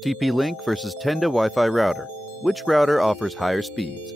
TP-Link versus Tenda Wi-Fi router. Which router offers higher speeds?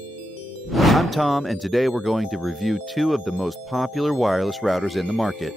I'm Tom, and today we're going to review two of the most popular wireless routers in the market.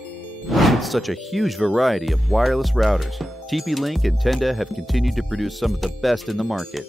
With such a huge variety of wireless routers, TP-Link and Tenda have continued to produce some of the best in the market.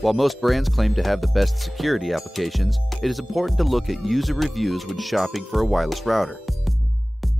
While most brands claim to have the best security applications, it is important to look at user reviews when shopping for a wireless router.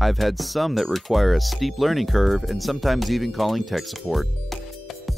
I've had some that require a steep learning curve and sometimes even calling tech support.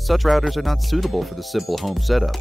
Such routers are not suitable for the simple home setup.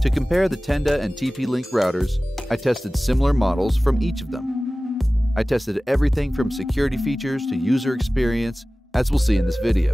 To compare the Tenda and TP-Link routers, I tested similar models from each of them. I tested everything from security features to user experience, as we'll see in this video.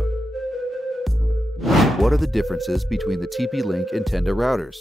What are the differences between the TP-Link and Tenda routers?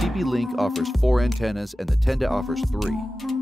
TP-Link offers four antennas and the Tenda offers three.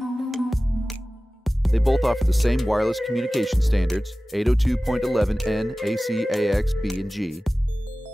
They both offer the same wireless communication standards 802.11n AC-AX B and G.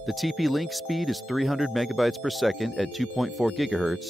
The TP-Link speed is 300 megabytes per second at 2.4 gigahertz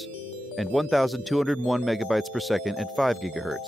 and 1201 megabytes per second at 5 gigahertz.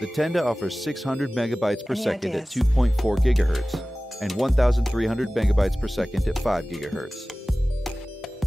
The Tenda offers 600 megabytes per Any second ideas? at 2.4 gigahertz and 1300 megabytes per second at 5 gigahertz.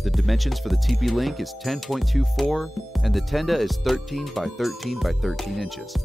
The dimensions for the TP-Link is 10.24 and the Tenda is 13 by 13 by 13 inches.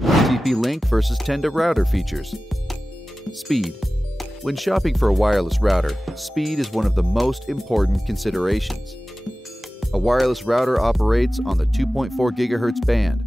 TP-Link versus Tenda router features. Speed. When shopping for a wireless router, speed is one of the most important considerations. A wireless router operates on the 2.4 GHz band,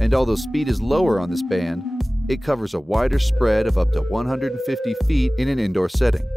and although speed is lower on this band, it covers a wider spread of up to 150 feet in an indoor setting.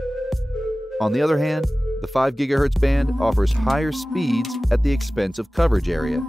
On the other hand, the 5 GHz band offers higher speeds at the expense of coverage area.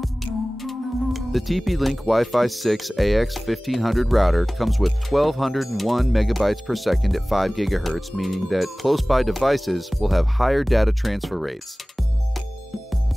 The TP-Link Wi-Fi 6 AX1500 router comes with 1201 megabytes per second at 5 GHz, meaning that close-by devices will have higher data transfer rates.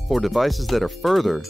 For devices that are further,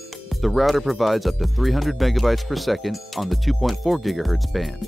the router provides up to 300 megabytes per second on the 2.4 GHz band.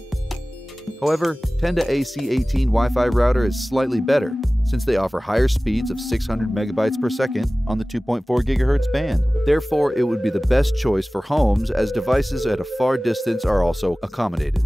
However, Tenda AC18 Wi-Fi router is slightly better since they offer higher speeds of 600 megabytes per second on the 2.4 GHz band. Therefore, it would be the best choice for homes as devices at a far distance are also accommodated.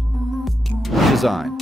Design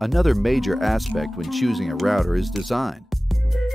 Another major aspect when choosing a router is design.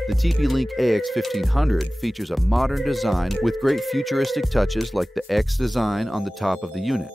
The TP-Link AX1500 features a modern design with great futuristic touches like the X design on the top of the unit.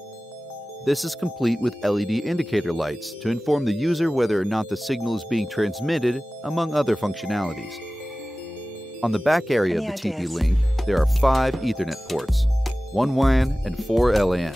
This is complete with LED indicator lights to inform the user whether or not the signal is being transmitted, among other functionalities. On the back area Any of the ideas? TP-Link, there are five Ethernet ports, one WAN and four LAN.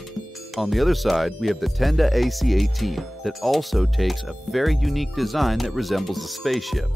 On the other side, we have the Tenda AC18 that also takes a very unique design that resembles a spaceship.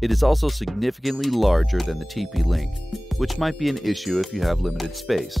It is also significantly larger than the TP-Link, which might be an issue if you have limited space.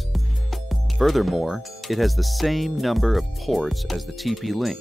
Furthermore, it has the same number of ports as the TP-Link.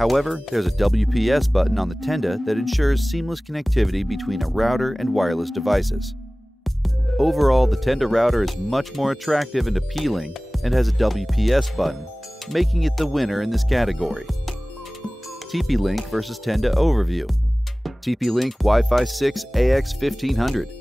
However, there's a WPS button on the Tenda that ensures seamless connectivity between a router and wireless devices. Overall, the Tenda router is much more attractive and appealing and has a WPS button, making it the winner in this category. TP-Link versus Tenda overview. TP-Link Wi-Fi 6 AX1500.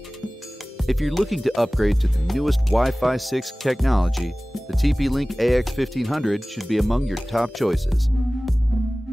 If you're looking to upgrade to the newest Wi-Fi 6 technology, the TP-Link AX1500 should be among your top choices.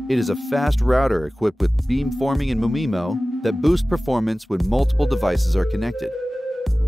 It is a fast router equipped with beamforming and MIMO that boost performance when multiple devices are connected.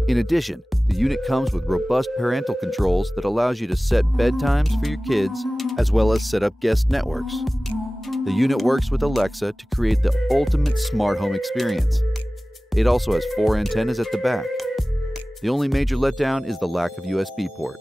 In addition, the unit comes with robust parental controls that allows you to set bedtimes for your kids as well as set up guest networks. The unit works with Alexa to create the ultimate smart home experience. It also has four antennas at the back. The only major letdown is the lack of USB port.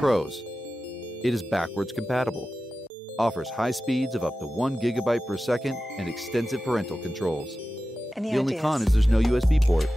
Pros It is backwards compatible, offers high speeds of up to 1 gigabyte per second, and extensive parental controls. Any The only con is there's no USB port.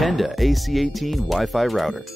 Tenda AC18 Wi Fi router.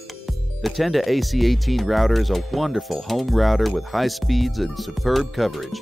The Tenda AC18 router is a wonderful home router with high speeds and superb coverage.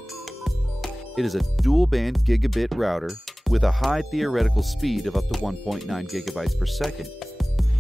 It is a dual band gigabit router with a high theoretical speed of up to 1.9 gigabytes per second.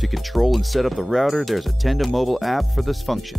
To control and set up the router, there's a Tenda mobile app for this function.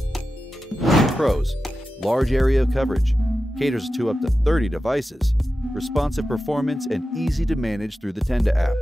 Pros Large area of coverage, caters to up to 30 devices, responsive performance, and easy to manage through the Tenda app.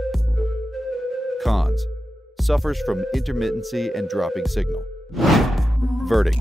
Cons Suffers from intermittency and dropping signal. Verdict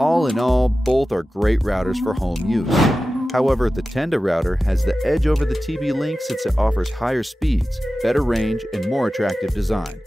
All in all, both are great routers for home use. However, the Tenda router has the edge over the TP Link since it offers higher speeds, better range, and more attractive design.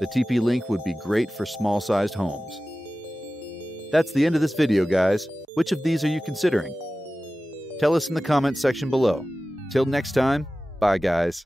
The TP Link would be great for small sized homes. That's the end of this video, guys. Which of these are you considering? Tell us in the comments section below. Till next time, bye, guys.